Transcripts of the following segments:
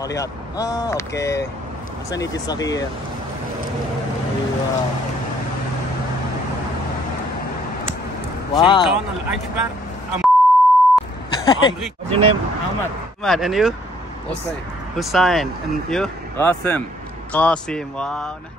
Mau lihat? Oh, oke. Hasan Iji Sakhir. Iya. Wow. الشيطان الأكبر أم عمري What's your name? أحمد Ahmad. And you? حسين Hussein. And you? قاسم Qasim. Wow. Nah.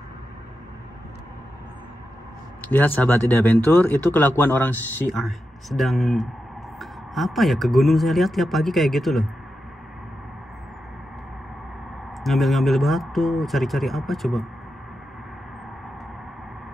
Lihat sahabat Ida Ventur, itu kelakuan orang Syiah. Sedang apa ya ke gunung saya lihat tiap pagi kayak gitu loh. Ngambil-ngambil batu, cari-cari apa coba?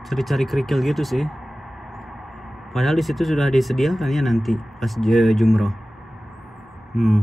Cari-cari kerikil gitu sih. Padahal di situ sudah disediakan ya nanti pas jumroh. Hmm.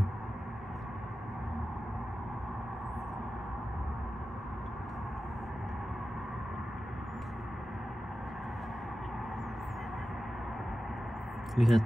Lihat.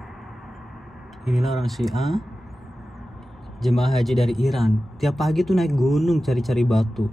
Inilah orang Syiah. Jemaah haji dari Iran. Tiap pagi tuh naik gunung cari-cari batu.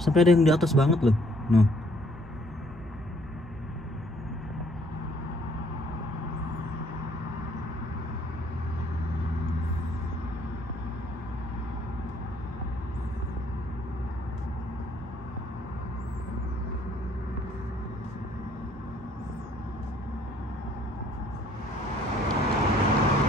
Sampai ada yang di atas banget loh. Noh.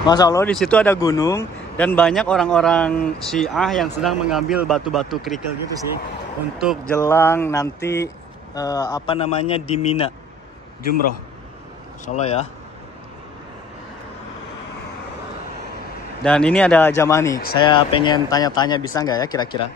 Masya Allah di situ ada gunung dan banyak orang-orang Syiah yang sedang mengambil batu-batu kerikil gitu sih untuk jelang nanti eh, apa namanya di Mina Jumroh. Masya Allah ya. Dan ini ada jamaah nih. Saya pengen tanya-tanya bisa nggak ya kira-kira?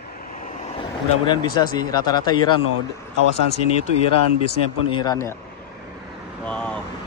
Mudah-mudahan bisa sih. Rata-rata Iran loh. Kawasan sini itu Iran, bisnya pun Iran ya. Wow.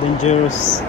Dangerous.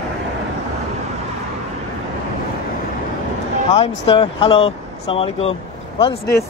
Hi, Mister. Hello. Assalamualaikum. What is this?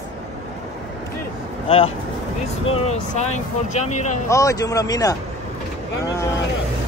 This. Uh, This for sign for Jamira. oh, Jumrah Mina.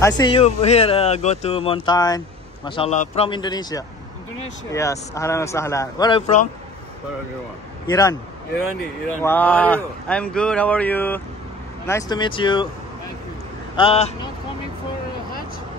I see you here. Uh, go to mountain. Mashallah. From Indonesia. Indonesia. Yes. Ahlan wa sahlan. Where are you from? For everyone. Iran. Irani, Irani. Wow. I'm good. How are you? Nice to meet you. Thank you. Uh, Not coming for uh, Hajj?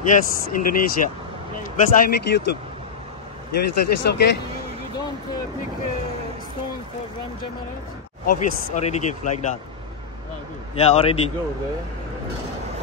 Yes, Indonesia. Okay. But I make YouTube. It's okay? You don't uh, pick a stone for Ram Jamarat? Office already give like that. Ah, yeah, already. Uh, Go there.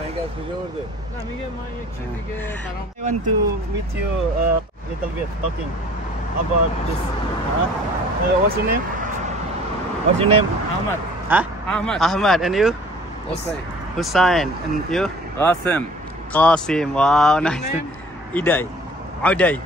I want to meet you uh, a uh, little bit talking about this. Huh? Uh, what's your name? What's your name? Ahmad. Huh? Ahmad. Ahmad. And you? Hussein. Hussein. And you? Qasim. Kasim, Wow, nice. Iday. Uday.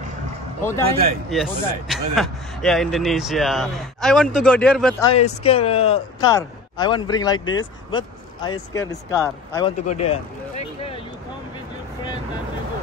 Uday. Yes. Yeah, Indonesia. Yeah. I want to go there, but I scare uh, car. I want bring like this, but I scare this car. I want to go there. Take care. You come with your friend and go.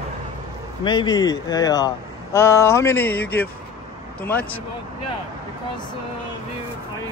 Maybe. Yeah. Uh, how many you give? Too much? About, yeah, because uh, we, I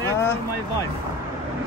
pay uh, for my wife.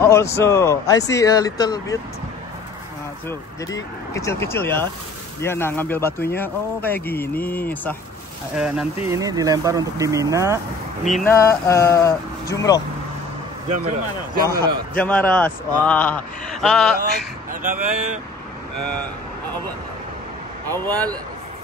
Oh, also, I see a little bit. Nah, tuh. Jadi kecil-kecil ya. Dia nah ngambil batunya. Oh, kayak gini. Sah. Eh, nanti ini dilempar untuk di Mina. Mina eh, Jumroh. Jumara. Wah, Jamaras. Wah. Ah, عقبه اول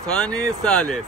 ثاني ثالث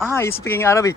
ah, you speaking Arabic?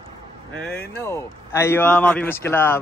نو ايوه ما في مشكله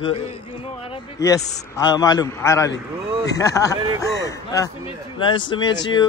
بق- آه، You, you know Arabic? يس آه، معلوم عربي good very good Nice to meet you. nice to meet you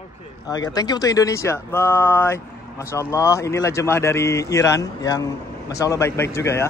Okay. Oke, thank you to Indonesia. Bye. Masya Allah, inilah jemaah dari Iran yang Masya Allah baik-baik juga ya.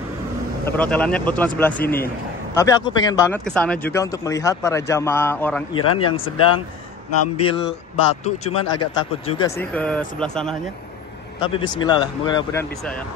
Tapi perhotelannya kebetulan sebelah sini. Tapi aku pengen banget ke sana juga untuk melihat para jamaah orang Iran yang sedang ngambil batu. Cuman agak takut juga sih ke sebelah sananya. Tapi bismillah lah, mudah-mudahan bisa ya.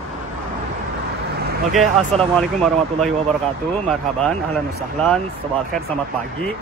Oke, assalamualaikum warahmatullahi wabarakatuh. Marhaban, ahlan wa sahlan, sabah khair, selamat pagi.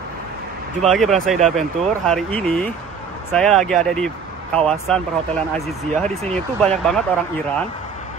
Jumpa lagi bersama saya Ventur. Hari ini saya lagi ada di kawasan perhotelan Aziziyah. Di sini itu banyak banget orang Iran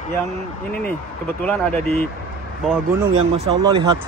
yang ini nih kebetulan ada di bawah gunung yang masya Allah lihat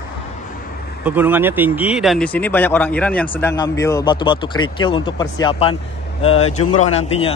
pegunungannya tinggi dan di sini banyak orang Iran yang sedang ngambil batu-batu kerikil untuk persiapan eh, jumroh nantinya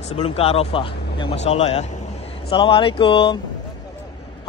sebelum ke Arafah yang masya Allah ya. Assalamualaikum.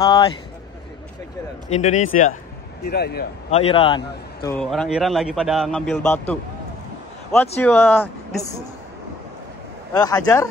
Hai. Indonesia. İran ya Oh Iran. Tuh orang Iran lagi pada ngambil batu. What's your uh, this uh, hajar?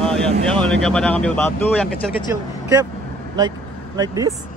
Oh ya, dia lagi pada ngambil batu yang kecil-kecil. Keep like like this.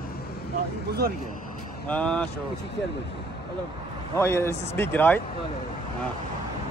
Ah, sure. Oh yeah, this is big, right? Nah,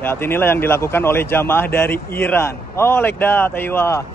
lihat inilah yang dilakukan oleh jamaah dari Iran. Oh, like that, aywa.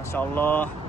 Masya Allah.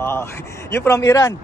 Wow. You from Iran?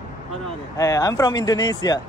Eh, I'm from Indonesia.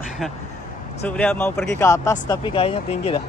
so, dia mau pergi ke atas tapi kayaknya tinggi dah.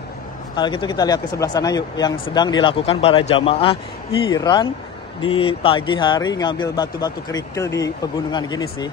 Kalau gitu kita lihat ke sebelah sana yuk yang sedang dilakukan para jamaah Iran di pagi hari ngambil batu-batu kerikil di pegunungan gini sih.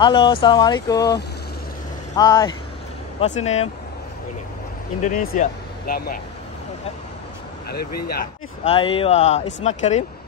Halo, Assalamualaikum. Hai, what's your name? Indonesia. Lama. Eh, eh. Arabinya. Aiyah, Isma Karim.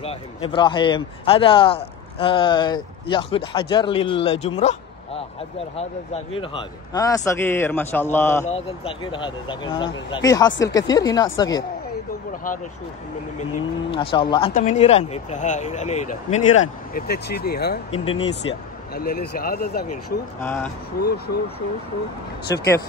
Ibrahim. إبراهيم. هذا آه يأخذ حجر للجمرة؟ آه حجر هذا صغير هذا. آه صغير ما شاء الله. لازم صغير هذا صغير آه. صغير. في حصل كثير هنا؟ صغير. آه، يدور هذا شوف من من ما شاء الله. أنت من إيران؟ إنت ها أنا هنا من إيران. إنت تشيني ها؟ إندونيسيا. أنا ليش؟ هذا صغير شوف. آه. شوف شوف شوف شوف. شوف كيف.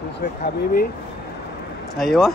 شوفك حبيبي. أيوة.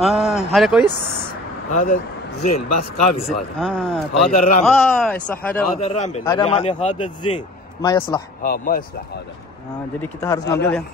آه هذا كويس. هذا زين بس قوي هذا. آه هذا الرمل. آه صح هذا هذا الرمل. هذا يعني ما, هذا الزين. ما يصلح. ها ما يصلح هذا. آه jadi kita harus ngambil yang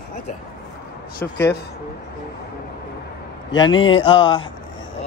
شوف كيف. يعني آه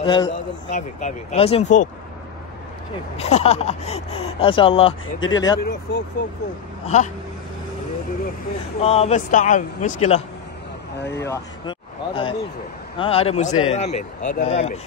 هذا لازم قوي قوي لازم فوق. ما شاء الله. jadi lihat يروح فوق فوق فوق. ها؟ يروح فوق فوق. آه بس تعب. مشكلة. أيوه. هذا آه. مو زين. آه هذا مو هذا زين. الرمل هذا أيوة. الرمل.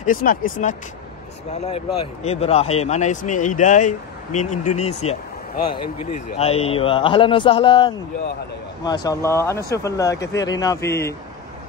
اسمك. اسمك اسمعنا إبراهيم. إبراهيم. أنا اسمي عيداي من إندونيسيا. ها إنجليزي. أيوه. أهلا وسهلا. يا هلا يا ما شاء الله. أنا أشوف الكثير هنا في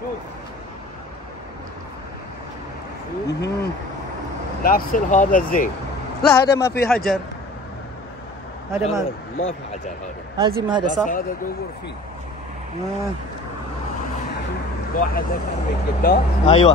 شوف. نفس هذا الزين لا هذا ما في حجر. هذا ما ما في حجر هذا. هذه ما هذا صح؟ هذا دور فيه. آه. واحد اكثر من قدام ايوه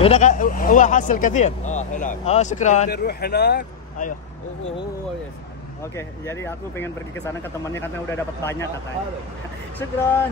هذا ك- هو حاصل كثير اه هناك اه شكرا انت روح هناك ايوه وهو يسحب Oke, jadi aku pengen pergi ke sana ke temannya karena udah dapat banyak katanya. هذا Syukron.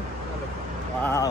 Wow.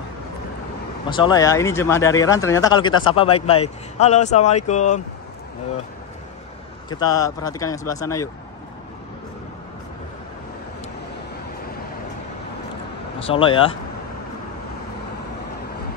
Masya Allah ya, ini jemaah dari Iran ternyata kalau kita sapa baik-baik. Halo, Assalamualaikum. Uh, kita perhatikan yang sebelah sana yuk. Masya Allah ya.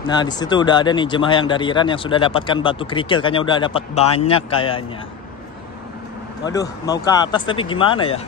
Nah, di situ udah ada nih jemaah yang dari Iran yang sudah dapatkan batu kerikil, kayaknya udah dapat banyak kayaknya. Waduh, mau ke atas tapi gimana ya?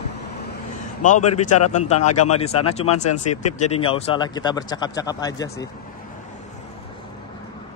Mau berbicara tentang agama di sana cuman sensitif jadi nggak usah lah kita bercakap-cakap aja sih.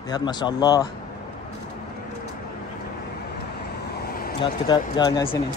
Lihat masya Allah. Lihat kita jalannya di sini.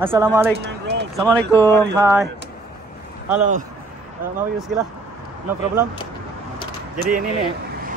Assalamualaikum. Assalamualaikum. Hai. Halo. Eh, mau use gila? No problem. Jadi ini nih,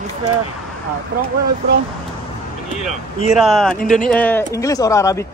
Mister ah, from where are you from? ايران Iran, Indonesia, eh, English or Arabic?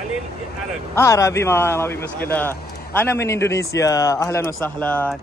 علي العربي آه عربي ما ما في مشكلة أنا من إندونيسيا أهلا وسهلا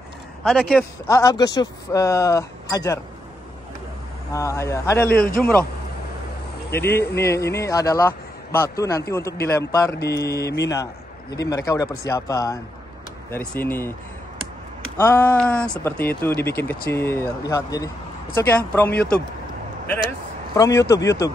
هذا كيف آه، أبغى أشوف آه، حجر آه هذا هذا للجمرة jadi ini ini adalah batu nanti untuk dilempar di Mina jadi mereka udah persiapan dari sini ah seperti itu dibikin kecil lihat jadi it's okay from YouTube درس from YouTube YouTube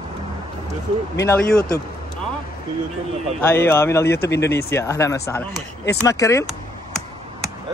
minal YouTube اه في يوتيوب ايوه من اليوتيوب اندونيسيا اهلا وسهلا اسمك كريم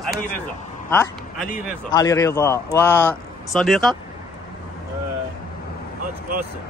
علي رضا ها علي رضا علي رضا وصديقك آه، قاسم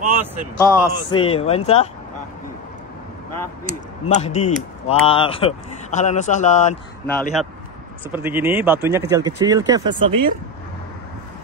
قاسم قاسم وانت مهدي Mahdi wow ahlan wasahlan nah lihat seperti gini batunya kecil-kecil كيف الصغير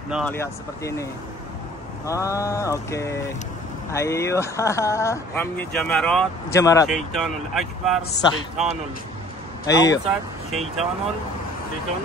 nah lihat seperti ini ah oke ايوه رمي جمرات جمرات شيطان الاكبر صح. شيطان ايوه الاوسط شيطان ال- شيطان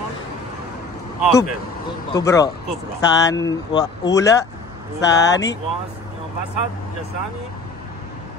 كب الاخر كبرى كبرى. ثان واولى ثاني واس- وسط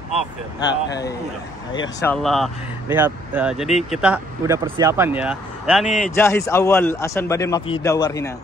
off ya. Ah, iya. ah iya, eh, iya. Insya Allah lihat uh, jadi kita udah persiapan ya. Ya nih jahis awal asan badan mafi dawar hina.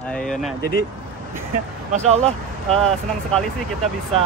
Ayo nah jadi masya Allah uh, senang sekali sih kita bisa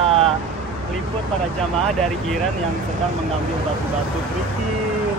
liput para jamaah dari Iran yang sedang mengambil batu-batu kerikil.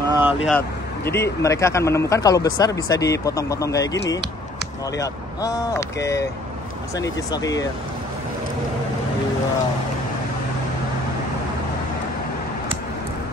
Nah, lihat. Jadi mereka akan menemukan kalau besar bisa dipotong-potong kayak gini. Oh, lihat. Oh, oke. Okay. Asan Ichi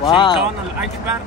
Wow. الشيطان الأكبر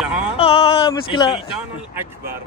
جهان Ah, muskilah. الشيطان الأكبر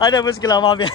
Ada muskilah, maaf ya.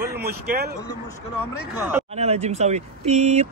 كل مشكل كل مشكلة أمريكا Ana lagi sawi. Tit.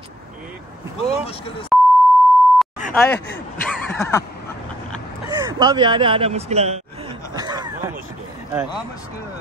كل مشكلة Ay. maaf ya, ada ada muskilah. ما مشكل ما مشكلة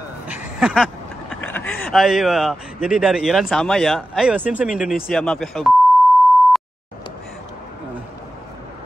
Ayo, jadi dari Iran sama ya. Ayo, sim sim Indonesia maaf ya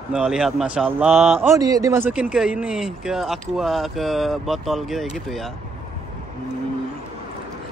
hub. Nah, lihat masya Allah. Oh, di, dimasukin ke ini, ke aqua, ke botol gitu gitu ya. Hmm.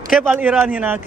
كيف الإيران هناك؟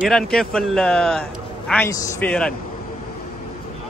إيران كيف العيش في إيران؟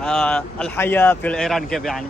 آه، الحياة في الإيران كيف يعني؟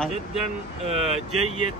جدا آه، جيد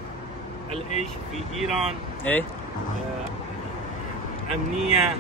العيش في إيران إيه آه، أمنية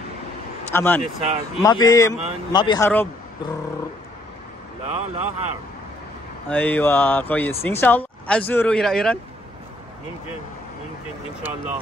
أمان اقتصادية ما في أمانية. ما في حرب لا لا حرب ايوه كويس ان شاء الله ازور الى ايران ممكن ممكن إن شاء الله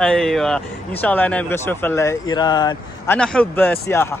ايوه ان شاء الله انا ابغى اشوف ايران انا احب السياحه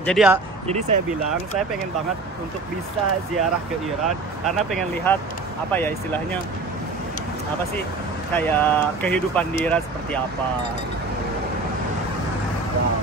jadi jadi saya bilang saya pengen banget untuk bisa ziarah ke Iran karena pengen lihat apa ya istilahnya apa sih kayak kehidupan di Iran seperti apa wow.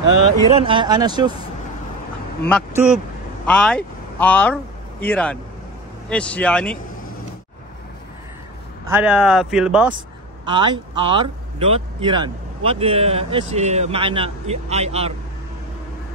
Eh, Iran a- ana shuf maktub I R إيران إيش يعني؟ هذا في الباص I R دوت إيران what the- إيش معنى I R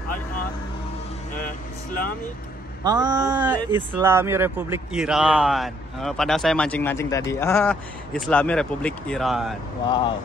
اي ار آه، اسلامي Ah, Islami Republik Iran. Ah, padahal saya mancing-mancing tadi. Ah, Islami Republik Iran. Wow.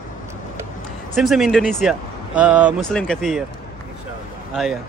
Sim sim Indonesia. Ah, Muslim kathir. ان شاء الله Ah, ya.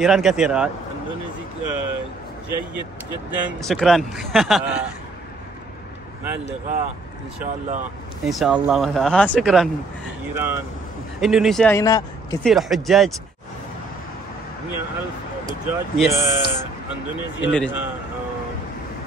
إيران كثيره آه. اندونيسي آه، جيد جدا. شكرا. آه، مع اللغة إن شاء الله. إن شاء الله. ها شكرا. إيران. إندونيسيا هنا كثير حجاج. 100000 حجاج يس إندونيسيا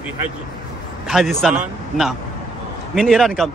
في حج هذه السنة. نعم. من إيران كم؟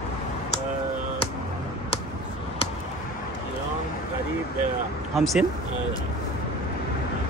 إيران قريب 50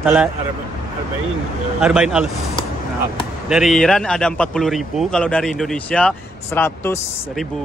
kalau Arbain eh. Arbain nah. alf. Dari Iran ada 40 ribu kalau dari Indonesia 100 ribu.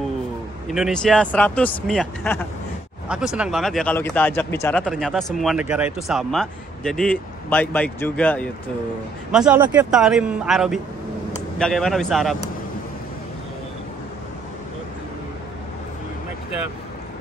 Indonesia 100 mia. Aku senang banget ya kalau kita ajak bicara ternyata semua negara itu sama jadi baik-baik juga itu. Masya Allah kita Tarim Arabi. Bagaimana bisa Arab?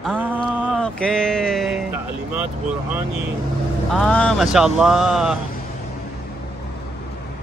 Ah oke. Okay. Ta'limat Qur'ani Ah, masya Allah.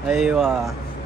Ayo.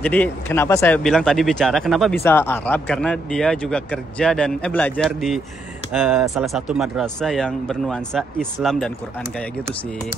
Jadi kenapa saya bilang tadi bicara, kenapa bisa Arab? Karena dia juga kerja dan eh belajar di eh, salah satu madrasah yang bernuansa Islam dan Quran kayak gitu sih.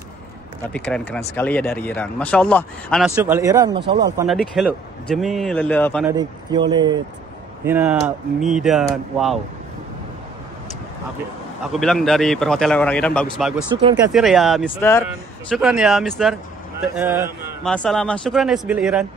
Tapi keren-keren sekali ya dari Iran. Masya Allah. Ana syuf al Iran, Masya Allah al fanadik hello. Jamil al fanadik violet. Hina Midan. Wow. Aku, aku bilang dari perhotelan orang Iran bagus-bagus. Syukran kasir ya Mister. Syukran ya Mister. Masalah eh, mas syukran es bil Iran.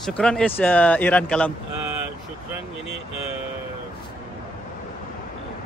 Syukran es eh, Iran kalam. Eh, uh, syukran ini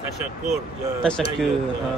tasyakur. Ya, tasyakur. Ya,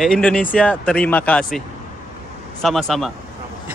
ya, eh, Indonesia terima kasih. Sama-sama.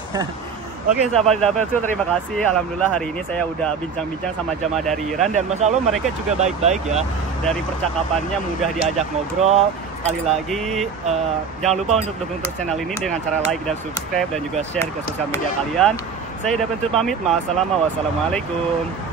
Oke sahabat Dapet terima kasih Alhamdulillah hari ini saya udah bincang-bincang sama jamaah dari Iran Dan masya Allah mereka juga baik-baik ya dari percakapannya mudah diajak ngobrol. Sekali lagi eh, jangan lupa untuk dukung terus channel ini dengan cara like dan subscribe Dan juga share ke sosial media kalian. Saya Dapetsu pamit Ma'assalamah wassalamualaikum